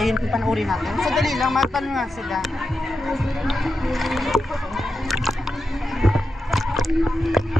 Ayun, panoorin natin. Sadali lang, matanong nga sila. Thank you.